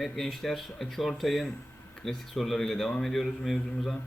Evet gençler açıortayın klasik sorularıyla devam ediyoruz mevzumuza.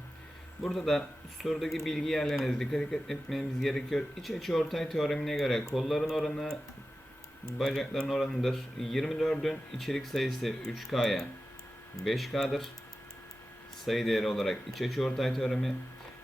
Burada da sorudaki bilgi yerlerine dikkat etmemiz gerekiyor. İç açıortay teoremine göre kolların oranı bacakların oranıdır. 24'ün içerik sayısı 3K'ya 5K'dır. Sayı değeri olarak iç açıortay teoremi.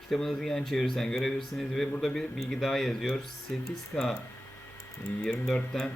Kitabınızı yan çevirirsen görebilirsiniz ve burada bir bilgi daha yazıyor. 8K 24'ten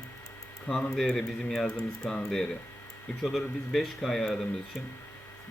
K'nın değeri bizim yazdığımız K'nın değeri 3 olur. Biz 5K'yı aradığımız için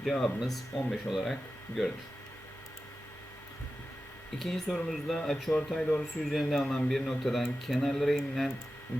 cevabımız 15 olarak görülür. İkinci sorumuzda açıortay doğrusu üzerinde alınan bir noktadan kenarlara inilen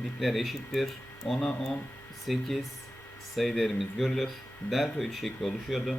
dikler eşittir. 10'a 10, 8 sayı değerimiz görülür. Delta 3 şekli oluşuyordu.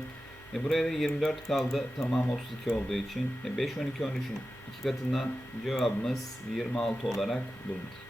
E buraya da 24 kaldı. Tamam 32 olduğu için. E 5, 12, 13'ün iki katından cevabımız 26 olarak bulunur.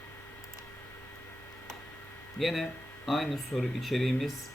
Yine aynı soru içeriğimiz.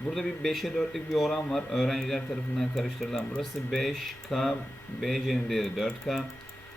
Burada bir 5'e 4'lük bir oran var. Öğrenciler tarafından karıştırılan. Burası 5K, BC'nin değeri 4K.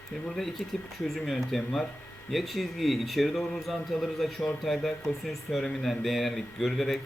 Şimdi burada iki tip çözüm yöntemi var. Ya çizgiyi içeri doğru uzantı alırız açıortayda kosinüs teoreminden değerlik görülerek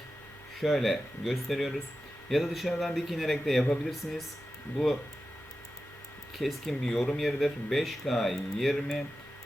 şöyle gösteriyoruz. Ya da dışarıdan dikinerek de yapabilirsiniz. Bu keskin bir yorum yeridir. 5K 20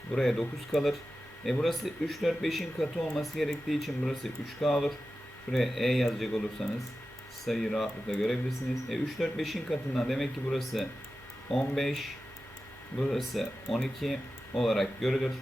buraya 9 kalır. E burası 3 4 5'in katı olması gerektiği için burası 3K olur. Şuraya E yazacak olursanız sayıyı rahatlıkla görebilirsiniz. E 3 4 5'in katından demek ki burası 15 burası 12 olarak görülür.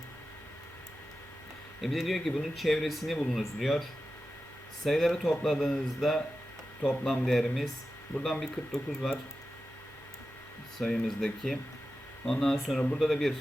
E bize diyor ki bunun çevresini bulunuz diyor. Sayıları topladığınızda toplam değerimiz buradan bir 49 var sayımızdaki. Ondan sonra burada da bir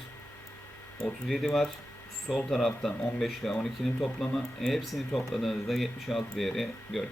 37 var. Sol taraftan 15 ile 12'nin toplamı. E, hepsini topladığınızda 76 değeri görülür.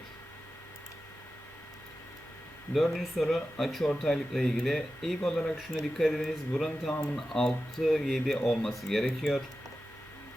Dördüncü soru açı ortaylıkla ilgili. İlk olarak şuna dikkat ediniz. Buranın tamamının 6, 7 olması gerekiyor.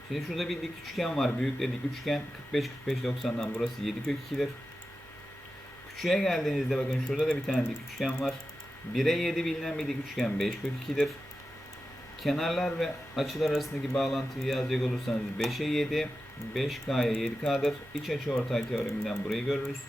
Şimdi şurada bir dik üçgen var. Büyük dik üçgen 45, 45, 90'dan burası 7 kök 2'dir. Küçüğe geldiğinizde bakın şurada da bir tane dik üçgen var. 1'e 7 bilinen bir dik üçgen 5 kök 2'dir. Kenarlar ve açılar arasındaki bağlantıyı yazacak olursanız 5'e 7, 5K'ya 7K'dır. İç açı ortay teoreminden burayı görürüz.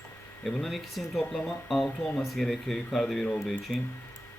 E bunların ikisinin toplamı 6 olması gerekiyor yukarıda bir olduğu için.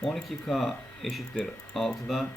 12K eşittir 6'dan.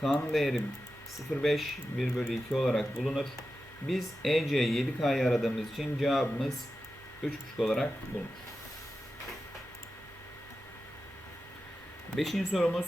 K'nın değeri 0,5 1 bölü 2 olarak bulunur. Biz EC 7K'yı aradığımız için cevabımız 3,5 olarak bulunur. Beşinci sorumuz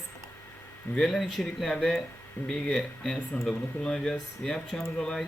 Verilen içeriklerde bilgi en sonunda bunu kullanacağız. Yapacağımız olay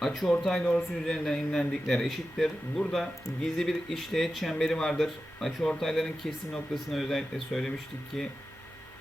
açı ortay doğrusu üzerinden inilen dikler eşittir. Burada gizli bir işleyet çemberi vardır. Açı ortayların kesim noktasına özellikle söylemiştik ki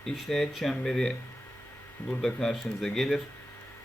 işleyet çemberi burada karşınıza gelir.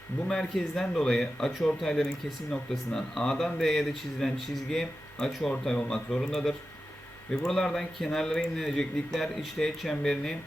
Bu merkezden dolayı açı ortayların kesim noktasından A'dan B'ye de çizilen çizgi açı ortay olmak zorundadır. Ve buralardan kenarlara inilecek dikler işleyet çemberinin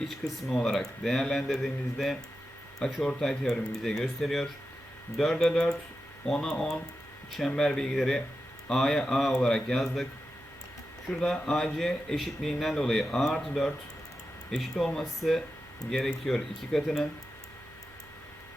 iç kısmı olarak değerlendirdiğimizde açıortay teoremi bize gösteriyor. 4'e 4, 10'a 10 çember bilgileri A'ya A olarak yazdık. Şurada AC eşitliğinden dolayı A artı 4 eşit olması gerekiyor. 2 katının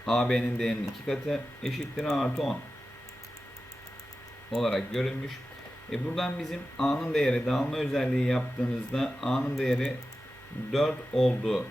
AB'nin değerinin 2 katı eşittir A artı 10 olarak görülmüş. E buradan bizim A'nın değeri dağılma özelliği yaptığınızda A'nın değeri 4 oldu.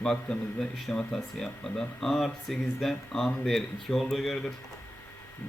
Baktığımızda işlem hatası yapmadan A artı 8'den A'nın değeri 2 olduğu görülür.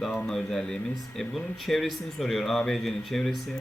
Dağılma özelliğimiz. E bunun çevresini soruyor. ABC'nin çevresi.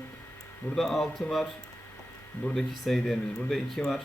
Burada 6 var. Buradaki sayı değerimiz. Burada 2 var.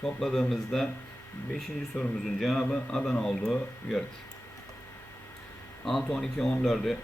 Topladığımızda 5. sorumuzun cevabı Adana olduğu görülür. 6, 12, 14'ü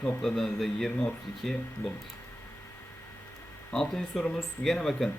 topladığınızda 20, 32 bulunur. Altıncı sorumuz gene bakın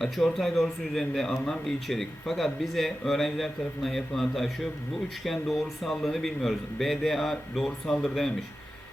açıortay doğrusu üzerinde alınan bir içerik. Fakat bize öğrenciler tarafından yapılan hata şu. Bu üçgen doğrusallığını bilmiyoruz. BDA doğrusaldır dememiş.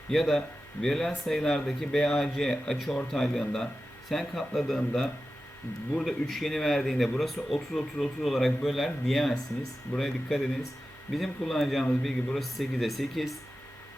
Ya da verilen sayılardaki BAC açıortaylığından sen katladığında burada üçgeni verdiğinde burası 30 30 30 olarak böler diyemezsiniz. Buraya dikkat ediniz. Bizim kullanacağımız bilgi burası 8'e 8.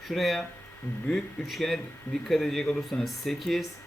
Şuraya büyük üçgene dikkat edecek olursanız 8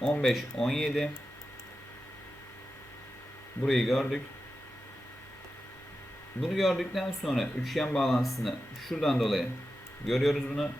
15, 17. Burayı gördük. Bunu gördükten sonra üçgen bağlantısını şuradan dolayı görüyoruz bunu.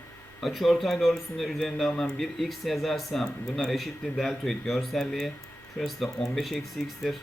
Açıortay doğrusunda üzerinde alınan bir x yazarsam bunlar eşittir deltoid görselliği. Şurası da 15 eksi x'tir.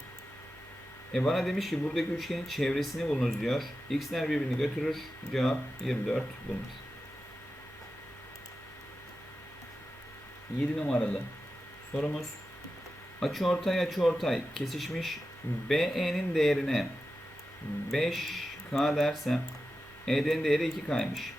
E bana demiş ki buradaki üçgenin çevresini bulunuz diyor. X'ler birbirini götürür. Cevap 24 bulunur. 7 numaralı sorumuz. Açıortay açıortay kesişmiş. BE'nin değerine 5K dersem ED'nin değeri 2K'ymış.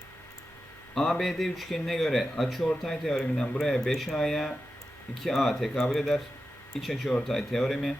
ABD üçgenine göre açıortay teoreminden buraya 5A'ya 2A tekabül eder. İç açıortay teoremi.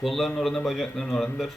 Kolların oranı bacakların oranıdır.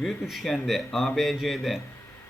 Büyük üçgende ABC'de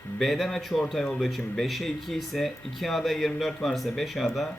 B'den açıortay olduğu için 5'e 2 ise 2A'da 24 varsa 5A'da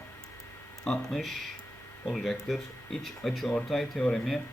60 olacaktır. İç açıortay teoremi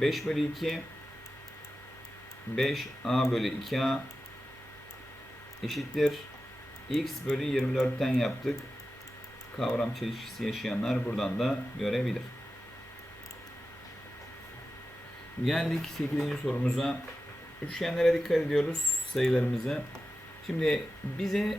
5 bölü 2 5A bölü 2A eşittir. X bölü 24'ten yaptık. Kavram çelişkisi yaşayanlar buradan da görebilir. Geldik 8. sorumuza. Üçgenlere dikkat ediyoruz sayılarımızı. Şimdi bize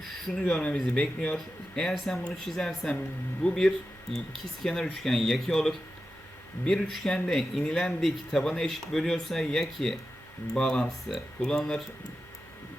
şunu görmemizi bekliyor. Eğer sen bunu çizersen bu bir ikizkenar üçgen yaki olur. Bir üçgende inilen dik tabanı eşit bölüyorsa yaki bağlantısı kullanılır.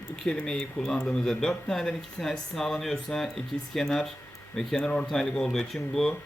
Bu kelimeyi kullandığımızda 4 taneden 2 tanesi sağlanıyorsa ikizkenar ve kenar ortaylık olduğu için bu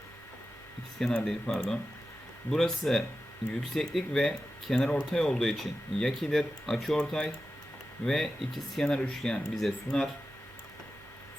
ikizkenar değil pardon. Burası yükseklik ve kenar ortay olduğu için yakidir, açıortay ve ikizkenar üçgen bize sunar.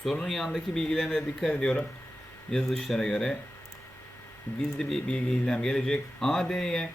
Sorunun yanındaki bilgilerine dikkat ediyorum. Yazılışlara göre gizli bir bilgi illem gelecek. AD'ye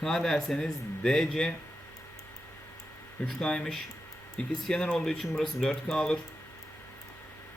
K derseniz DC 3K'ymış. İkizkenar olduğu için burası 4K olur.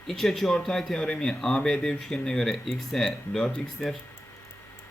İç açı ortay teoremi ABD üçgenine göre x'e 4x'tir.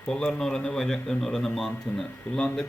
Kolların oranı, bacakların oranı mantığını kullandık.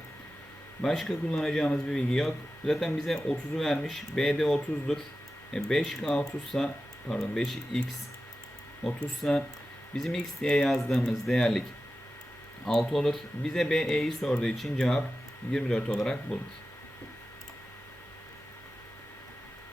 Başka kullanacağımız bir bilgi yok. Zaten bize 30'u vermiş. BD 30'dur. E 5K 30 sa pardon 5x 30 sa bizim x diye yazdığımız değerlik 6 olur. Bize BE'yi sorduğu için cevap 24 olarak bulunur.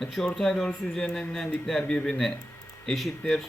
Açıortay doğrusu üzerinden dikler birbirine eşittir.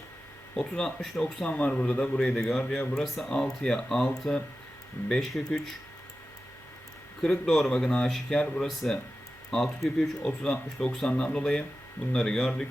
30 60 90 var burada da burayı da gör diyor. Burası 6'ya 6 5 kök 3 kırık doğru bakın aşikar. Burası 6 kök 3 30 60 90'dan dolayı bunları gördük.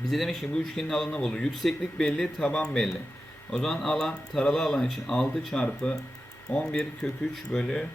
Bize demiş ki bu üçgenin alanı bulur. Yükseklik belli, taban belli. O zaman alan taralı alan için 6 çarpı 11 kök 3 bölü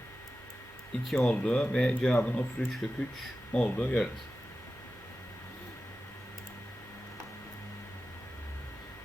2 oldu ve cevabın 33 kök 3 olduğu görülür.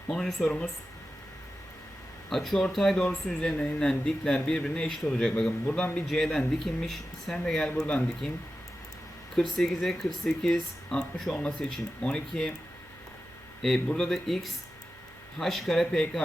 Onuncu sorumuz. Açıortay doğrusu üzerinden inen dikler birbirine eşit olacak. Bakın buradan bir C'den dikilmiş. Sen de gel buradan dikin. 48'e 48 60 olması için 12. E, burada da x h kare pk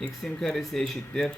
x'in karesi eşittir.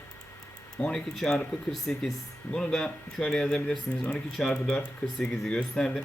12 çarpı 48. Bunu da şöyle yazabilirsiniz. 12 çarpı 4 48'i gösterdim.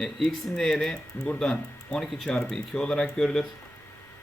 E, x'in değeri buradan 12 çarpı 2 olarak görülür.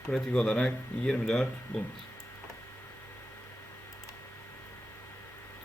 Pratik olarak 24 bulunur.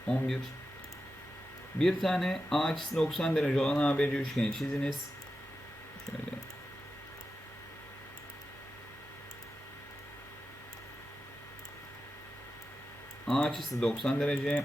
11. Bir tane A açısı 90 derece olan ABC üçgeni çiziniz. Şöyle. A açısı 90 derece.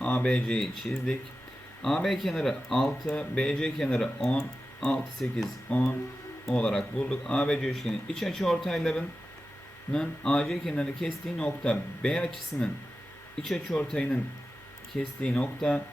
ABC'yi çizdik. AB kenarı 6, BC kenarı 10, 6, 8, 10 olarak bulduk. ABC üçgeni iç açı ortaylarının AC kenarı kestiği nokta B açısının iç açı ortayının kestiği nokta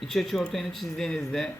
iç açı ortayını çizdiğinizde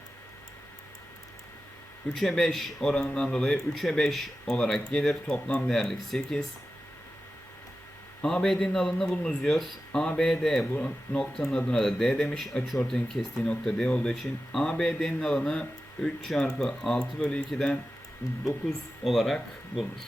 3'e 5 oranından dolayı 3'e 5 olarak gelir. Toplam değerlik 8. ABD'nin alanını bulunuz diyor. ABD bu noktanın adına da D demiş. Açıortayın kestiği nokta D olduğu için ABD'nin alanı 3 çarpı 6 bölü 2'den 9 olarak bulunur.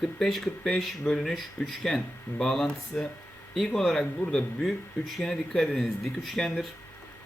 45-45 bölünüş üçgen bağlantısı ilk olarak burada büyük üçgene dikkat ediniz. Dik üçgendir.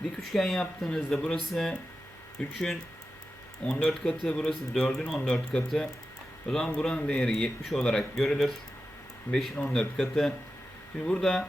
Dik üçgen yaptığınızda burası 3'ün 14 katı, burası 4'ün 14 katı. O zaman buranın değeri 70 olarak görülür. 5'in 14 katı. Şimdi burada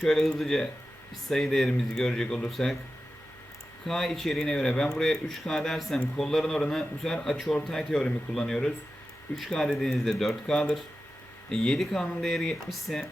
şöyle hızlıca sayı değerimizi görecek olursak K içeriğine göre ben buraya 3K dersem kolların oranı bu sefer açıortay teoremi kullanıyoruz. 3K dediğinizde 4K'dır. E, 7K'nın değeri 70 ise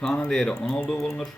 K'nın değeri 10 olduğu bulunur.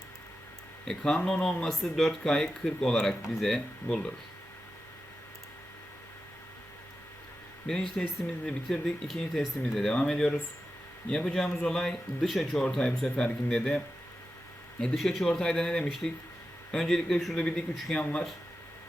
E, K'nın 10 olması 4K'yı 40 olarak bize buldurur. Birinci testimizi de bitirdik. İkinci testimizle devam ediyoruz. Yapacağımız olay dış açı ortay bu seferkinde de. E, dış açı ortayda ne demiştik? Öncelikle şurada bir dik üçgen var.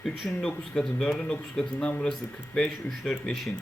3'ün 9 katı, 4'ün 9 katından burası 45, 3, 4, 5'in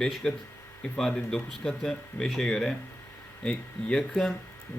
5 katı ifade 9 katı 5'e göre. E, yakın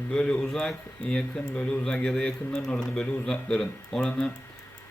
böyle uzak, yakın böyle uzak ya da yakınların oranı böyle uzakların oranı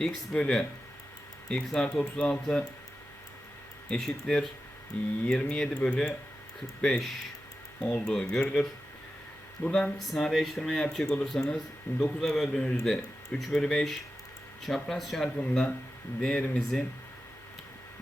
x bölü x artı 36 eşittir 27 bölü 45 olduğu görülür. Buradan sadeleştirme yapacak olursanız 9'a böldüğünüzde 3 bölü 5 çapraz çarpımından değerimizin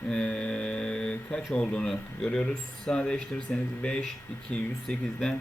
eee, kaç olduğunu görüyoruz. Sadeleştirirseniz 5, 2, 108'den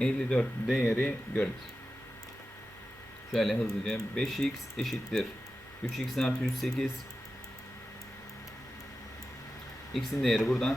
54 değeri görülür. Şöyle hızlıca 5x eşittir 3x artı 108 x'in değeri buradan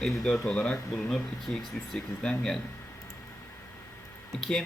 54 olarak bulunur. 2x 108'den geldi. 2.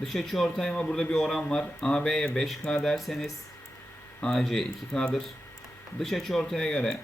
Dış açı ortayıma burada bir oran var. AB'ye 5K derseniz AC 2K'dır. Dış açı ortaya göre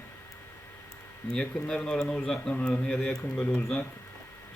yakınların oranı uzakların oranı ya da yakın bölü uzak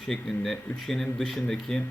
şeklinde üçgenin dışındaki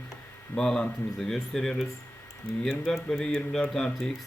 bağlantımızı gösteriyoruz. 24 bölü 24 artı x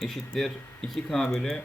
eşittir 2k bölü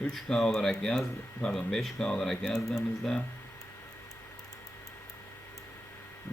3k olarak yaz pardon 5k olarak yazdığımızda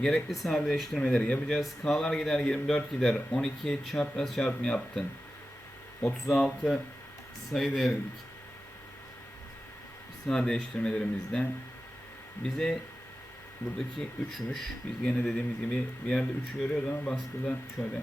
gerekli sadeleştirmeleri yapacağız. K'lar gider 24 gider 12 çapraz çarpımı yaptın. 36 sayı değeri sadeleştirmelerimizden bize buradaki 3'müş. Biz gene dediğimiz gibi bir yerde 3 görüyoruz ama baskıda şöyle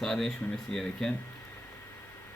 sadeleşmemesi gereken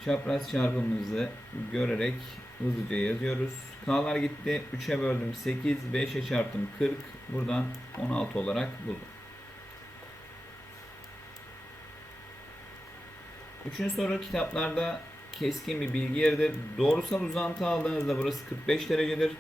çapraz çarpımımızı görerek hızlıca yazıyoruz. K'lar gitti. 3'e böldüm 8, 5'e çarptım 40. Buradan 16 olarak buldum. Üçüncü soru kitaplarda keskin bir bilgi yeridir. Doğrusal uzantı aldığınızda burası 45 derecedir.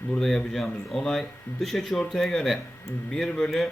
Burada yapacağımız olay dış açı ortaya göre 1 bölü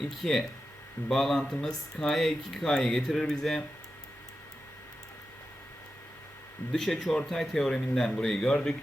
2 bağlantımız K'ya 2K'yı getirir bize. Dış açı ortay teoreminden burayı gördük.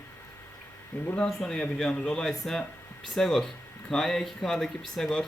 Buradan sonra yapacağımız olay ise Pisagor. K'ya 2K'daki Pisagor.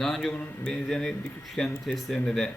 Daha önce bunun benzerini dik üçgen testlerinde de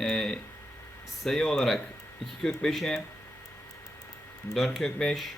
e, sayı olarak 2 kök 5'e 4 kök 5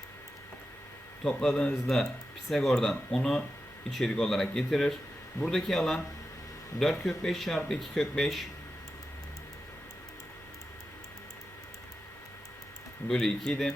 topladığınızda Pisagor'dan onu içerik olarak getirir. Buradaki alan 4 kök 5 çarpı 2 kök 5 bölü 2 idi.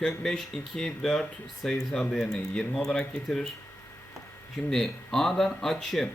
Kök 5, 2, 4 sayısal değerini 20 olarak getirir. Şimdi A'dan açı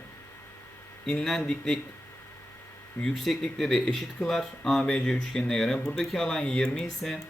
inilen diklik yükseklikleri eşit kılar ABC üçgenine göre. Buradaki alan 20 ise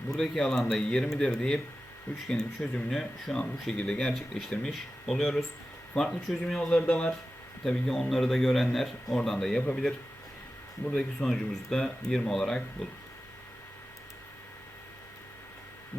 buradaki alanda 20'dir deyip üçgenin çözümünü şu an bu şekilde gerçekleştirmiş oluyoruz. Farklı çözüm yolları da var. Tabii ki onları da görenler oradan da yapabilir. Buradaki sonucumuzu da 20 olarak bulduk.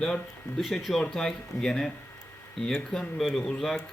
4 dış açı ortay gene yakın böyle uzak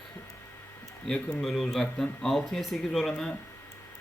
yakın böyle uzaktan 6'ya 8 oranı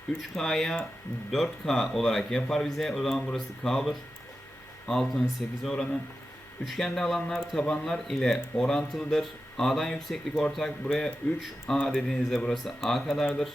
3K'ya 4K olarak yapar bize. O zaman burası K olur. 6'nın 8'e oranı. Üçgende alanlar tabanlar ile orantılıdır. A'dan yükseklik ortak. Buraya 3A dediğinizde burası A kadardır.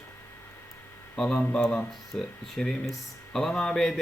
Alan bağlantısı içeriğimiz. Alan ABD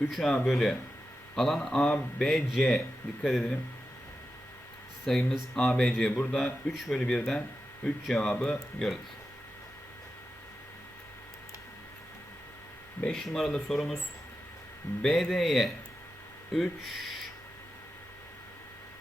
3A bölü alan ABC dikkat edelim. Sayımız ABC burada 3 bölü 1'den 3 cevabı görülür. 5 numaralı sorumuz BD'ye 3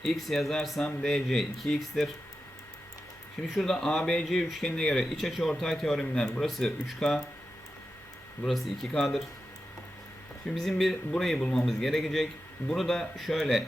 x yazarsam DC 2x'tir. Şimdi şurada ABC üçgenine göre iç açı ortay teoreminden burası 3K burası 2K'dır. Şimdi bizim bir burayı bulmamız gerekecek. Bunu da şöyle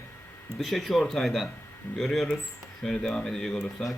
dış açı ortaydan görüyoruz. Şöyle devam edecek olursak.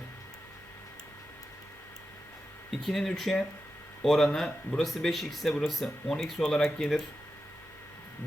2'nin 3'e oranı burası 5x ise burası 10x olarak gelir.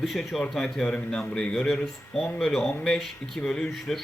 Dış açı ortay teoreminden burayı görüyoruz. 10 bölü 15 2 bölü 3'tür.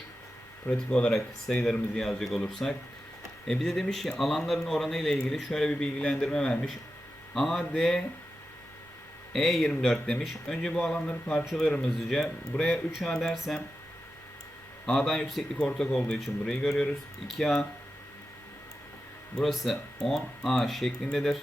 Pratik olarak sayılarımızı yazacak olursak. E bize demiş ki alanların oranı ile ilgili şöyle bir bilgilendirme vermiş. AD E24 demiş. Önce bu alanları parçalıyorum hızlıca. Buraya 3A dersem A'dan yükseklik ortak olduğu için burayı görüyoruz. 2A Burası 10A şeklindedir.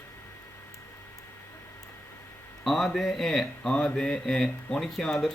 ADE ADE 12A'dır.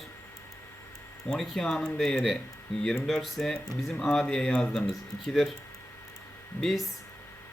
12A'nın değeri 24 ise bizim A diye yazdığımız 2'dir. Biz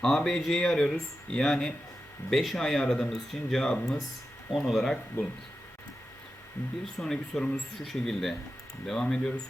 ABC'yi arıyoruz. Yani 5A'yı aradığımız için cevabımız 10 olarak bulunur. Bir sonraki sorumuz şu şekilde. Devam ediyoruz.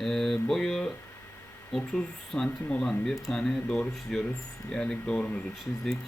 Ee, boyu 30 santim olan bir tane doğru çiziyoruz. Geldik doğrumuzu çizdik.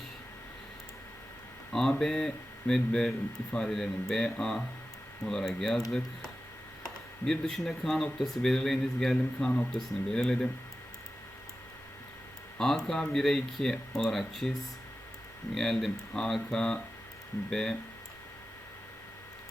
AB ve B ifadelerini BA olarak yazdık. Bir dışında K noktası belirleyiniz. Geldim K noktasını belirledim. AK 1'e 2 olarak çiz. Geldim AK B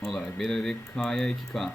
olarak belirledik. K'ya 2K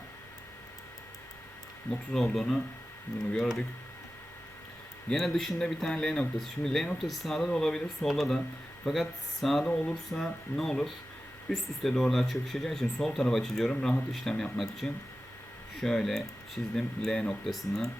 30 olduğunu bunu gördük. Gene dışında bir tane L noktası. Şimdi L noktası sağda da olabilir, solda da. Fakat sağda olursa ne olur? Üst üste doğrular çakışacağı için sol tarafa çiziyorum rahat işlem yapmak için. Şöyle çizdim L noktasını.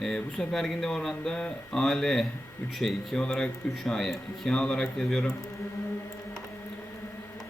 Ee, bu sefer yine oranda AL 3'e 2 olarak 3A'ya 2A olarak yazıyorum.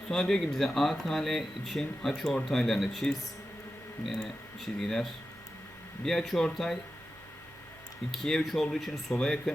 Sonra diyor ki bize AKL için açı ortaylarını çiz. Yine çizgiler. Bir açı ortay 2'ye 3 olduğu için sola yakın.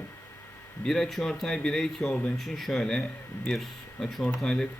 Bir açı ortay 1'e 2 olduğu için şöyle bir açı ortaylık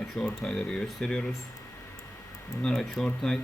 açı ortayları gösteriyoruz. Bunlar açı ortay.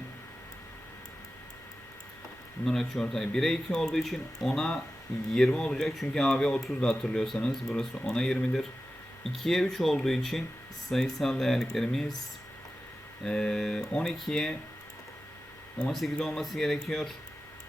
Bunlar açı ortay 1'e 2 olduğu için 10'a 20 olacak. Çünkü AB 30 da hatırlıyorsanız burası 10'a 20'dir. 2'ye 3 olduğu için sayısal değerliklerimiz eee, 12'ye 18 olması gerekiyor.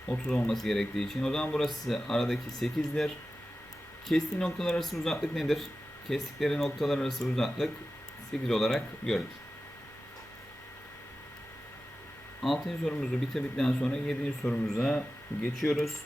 30 olması gerektiği için. O zaman burası aradaki 8'dir. Kestiği noktalar arası uzaklık nedir? Kestikleri noktalar arası uzaklık 8 olarak görülür. 6. sorumuzu bitirdikten sonra 7. sorumuza geçiyoruz.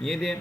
7.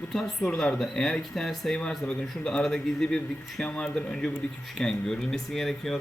Bu tarz sorularda eğer iki tane sayı varsa bakın şurada arada gizli bir dik üçgen vardır. Önce bu dik üçgen görülmesi gerekiyor.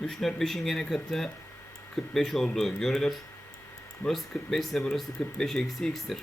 3, 4, 5'in gene katı 45 olduğu görülür. Burası 45 ise burası 45 eksi x'tir.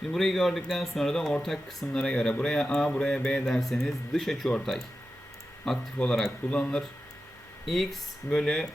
Şimdi burayı gördükten sonra da ortak kısımlara göre buraya A buraya B derseniz dış açı ortay aktif olarak kullanılır. x bölü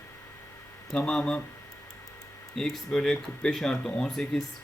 tamamı x bölü 45 artı 18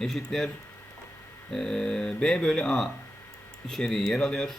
eşittir eee, b bölü a içeriği yer alıyor.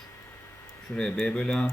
Şuraya b bölü a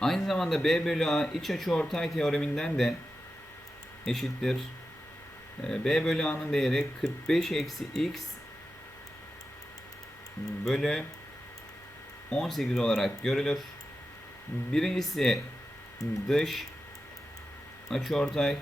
Aynı zamanda B bölü A iç açı ortay teoreminden de eşittir. Ee, B bölü A'nın değeri 45 eksi X bölü 18 olarak görülür. Birincisi dış açı ortay.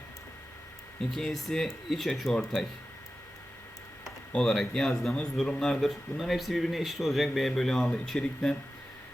İkincisi iç açı ortay olarak yazdığımız durumlardır. Bunların hepsi birbirine eşit olacak B bölü A'lı içerikten.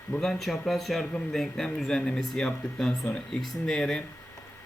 Buradan çapraz çarpım denklem düzenlemesi yaptıktan sonra x'in değeri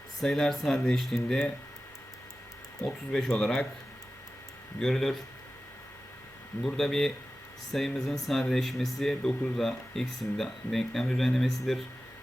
sayılar sadeleştiğinde 35 olarak görülür. Burada bir sayımızın sadeleşmesi 9 ile x'in de denklem düzenlemesidir.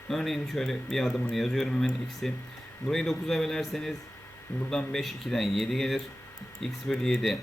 Örneğin şöyle bir adımını yazıyorum hemen x'i. Burayı 9'a bölerseniz buradan 5 2'den 7 gelir. x bölü 7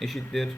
eşittir.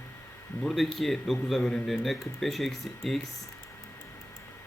Buradaki 9'a bölündüğünde 45 eksi x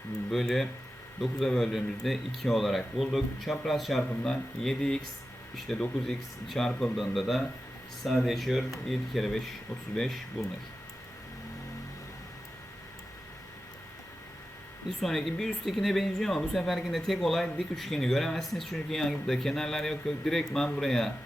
bölü 9'a böldüğümüzde 2 olarak bulduk. Çapraz çarpımdan 7x işte 9x çarpıldığında da sadeleşiyor. 7 kere 5 35 bulunur. Bir sonraki bir üsttekine benziyor ama bu seferkinde tek olay dik üçgeni göremezsiniz çünkü yanında kenarlar yok. yok. Direktman buraya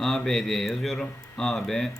AB diye yazıyorum. AB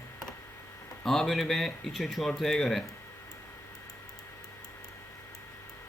A bölü B iç açı ortaya göre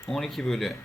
12 bölü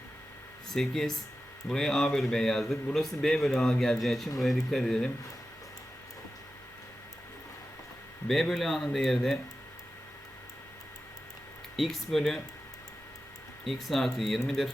8 Buraya A bölü B yazdık. Burası B bölü A geleceği için buraya dikkat edelim. B bölü A'nın değeri de x bölü x artı 20'dir.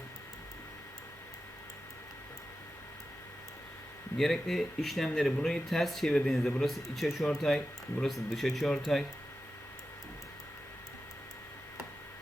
Gerekli işlemleri burayı ters çevirdiğinizde burası iç açıortay, burası dış açıortay.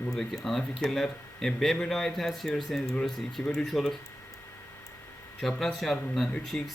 Buradaki ana fikirler. E, B bölü A'yı ters çevirirseniz burası 2 bölü 3 olur. Çapraz çarpımından 3x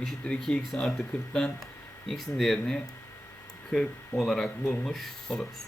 eşittir 2x artı 40'tan x'in değerini 40 olarak bulmuş oluruz.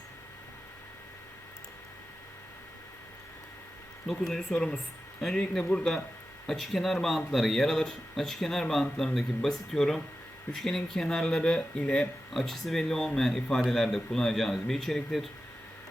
9. sorumuz. Öncelikle burada açıkenar bağıntıları yer alır. Açıkenar bağıntılarındaki basit yorum üçgenin kenarları ile açısı belli olmayan ifadelerde kullanacağımız bir içeriktir.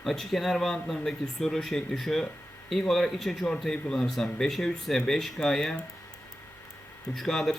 Açıkenar bağıntılarındaki soru şekli şu. İlk olarak iç açı ortayı kullanırsam 5'e 3 ise 5K'ya 3K'dır.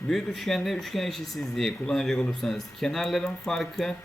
Büyük üçgende üçgen eşitsizliği kullanacak olursanız kenarların farkının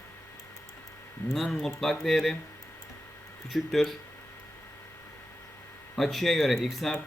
mutlak değeri küçüktür. Açıya göre x art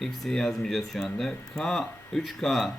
x'i yazmayacağız şu anda. K 3K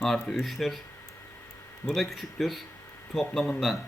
artı 3'tür. Bu da küçüktür. Toplamından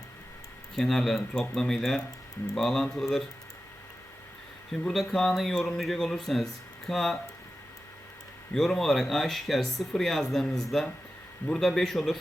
kenarların toplamıyla bağlantılıdır. Şimdi burada K'nın yorumlayacak olursanız K yorum olarak aşikar 0 yazdığınızda burada 5 olur.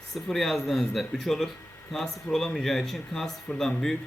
0 yazdığınızda 3 olur. K 0 olamayacağı için K 0'dan büyük.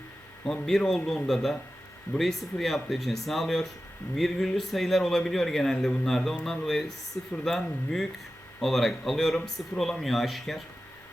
Ama 1 olduğunda da burayı 0 yaptığı için sağlıyor. Virgüllü sayılar olabiliyor genelde bunlarda. Ondan dolayı 0'dan büyük olarak alıyorum. 0 olamıyor aşikar.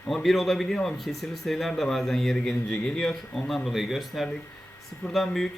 Ama 1 olabiliyor ama kesirli sayılar da bazen yeri gelince geliyor. Ondan dolayı gösterdik. Sıfırdan büyük.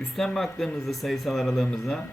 Üstten baktığımızda sayısal aralığımızda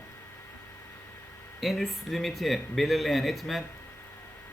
en üst limiti belirleyen etmen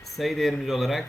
sayı değerimiz olarak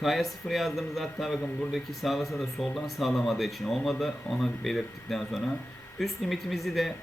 K'ya 0 yazdığımızda hatta bakın buradaki sağlasa da soldan sağlamadığı için olmadı. Onu belirttikten sonra üst limitimizi de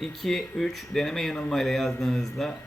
2, 3 deneme yanılmayla yazdığınızda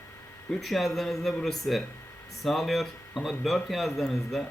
3 yazdığınızda burası sağlıyor ama 4 yazdığınızda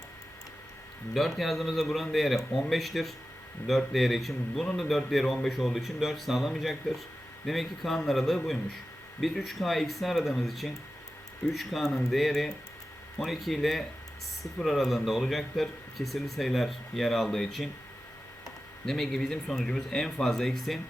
4 yazdığımızda buranın değeri 15'tir. 4 değeri için. Bunun da 4 değeri 15 olduğu için 4 sağlamayacaktır. Demek ki K'nın aralığı buymuş. Biz 3K x'i aradığımız için 3K'nın değeri 12 ile 0 aralığında olacaktır. Kesirli sayılar yer aldığı için. Demek ki bizim sonucumuz en fazla x'in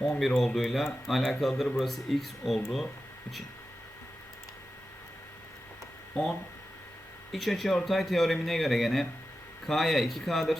11 olduğuyla alakalıdır. Burası x olduğu için. 10. İç açı ortay teoremine göre gene K'ya 2K'dır.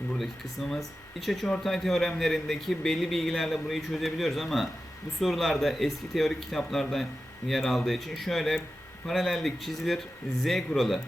Buradaki kısmımız. İç açı ortay teoremlerindeki belli bilgilerle burayı çözebiliyoruz ama bu sorularda eski teorik kitaplarda yer aldığı için şöyle paralellik çizilir. Z kuralı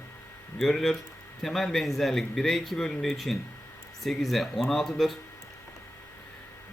görülür. Temel benzerlik 1'e 2 bölündüğü için 8'e 16'dır.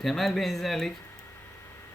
Temel benzerlik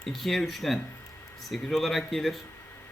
2'ye 3'ten 8 olarak gelir.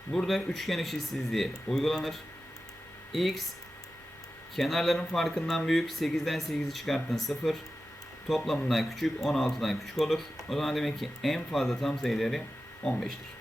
Burada üçgen eşitsizliği uygulanır. X kenarların farkından büyük 8'den 8'i çıkarttın 0. Toplamından küçük 16'dan küçük olur. O zaman demek ki en fazla tam sayıları 15'tir.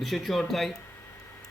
Dış açıortay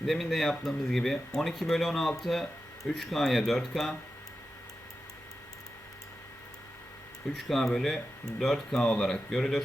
demin de yaptığımız gibi 12 bölü 16 3K'ya 4K 3K bölü 4K olarak görülür.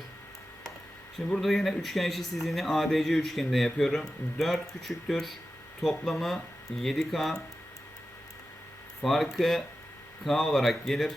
Şimdi burada yine üçgen eşitsizliğini ADC üçgeninde yapıyorum. 4 küçüktür. Toplamı 7K. Farkı K olarak gelir.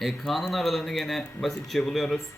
E, K'nın aralığını gene basitçe buluyoruz.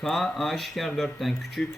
K aşikar 4'ten küçük.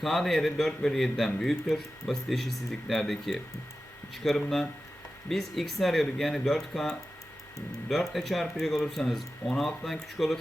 K değeri 4 bölü 7'den büyüktür. Basit eşitsizliklerdeki çıkarımdan. Biz x arıyorduk yani 4K 4 ile çarpacak olursanız 16'dan küçük olur.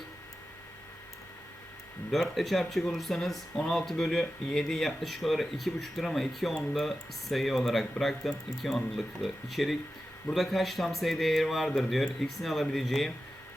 4 ile çarpacak olursanız 16 bölü 7 yaklaşık olarak 2,5'tır ama 2 onda sayı olarak bıraktım. 2 onluklu içerik. Burada kaç tam sayı değeri vardır diyor. X'ini alabileceğim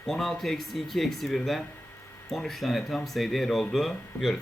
16 eksi 2 eksi 1'den 13 tane tam sayı değeri olduğu görülür.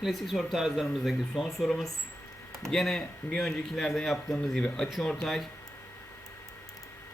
Klasik soru tarzlarımızdaki son sorumuz. Gene bir öncekilerde yaptığımız gibi açıortay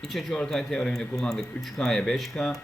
İç açı ortay teoremini kullandık. 3K'ya 5K.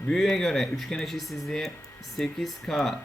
Büyüye göre üçgen eşitsizliği 8K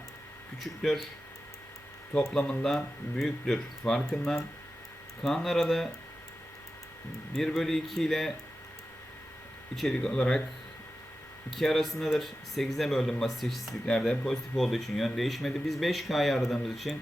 küçüktür. Toplamından büyüktür. Farkından K'nın aralığı 1 bölü 2 ile içerik olarak 2 arasındadır. 8'e böldüm basit eşitsizliklerde. Pozitif olduğu için yön değişmedi. Biz 5K'yı aradığımız için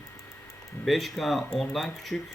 5K 10'dan küçük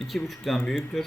2.5'tan büyüktür.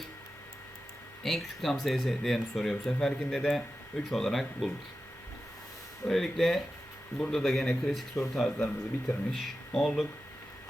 En küçük tam sayısı değerini soruyor bu seferkinde de 3 olarak bulur. Böylelikle burada da gene klasik soru tarzlarımızı bitirmiş olduk.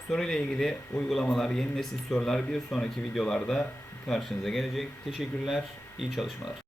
Soruyla ilgili uygulamalar, yeni nesil sorular bir sonraki videolarda karşınıza gelecek. Teşekkürler, iyi çalışmalar.